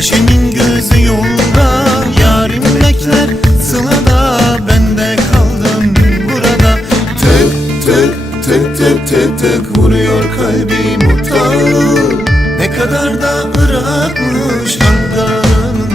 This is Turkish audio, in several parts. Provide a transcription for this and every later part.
Ayşe'nin gözü yolda Yarim bekler sılada Ben de kaldım burada. Tık tık tık tık tık tık Vuruyor kalbim utağı Ne kadar da ırakmış Ankara'nın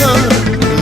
yolda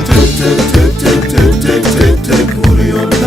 Tık tık tık tık tık tık tık Vuruyor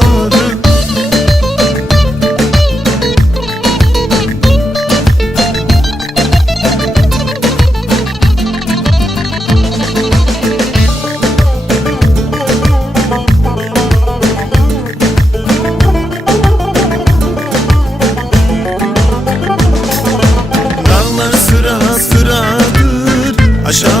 Aşağı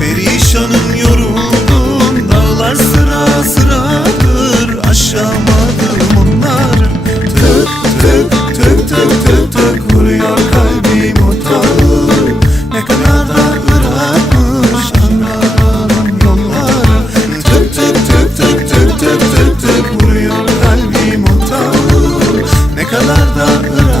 nada.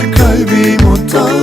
kadar kalbim otağı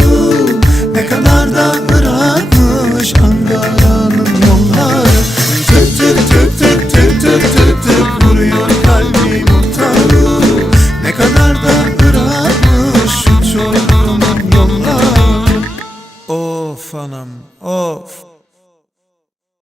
Ne kadar da bırakmış anı.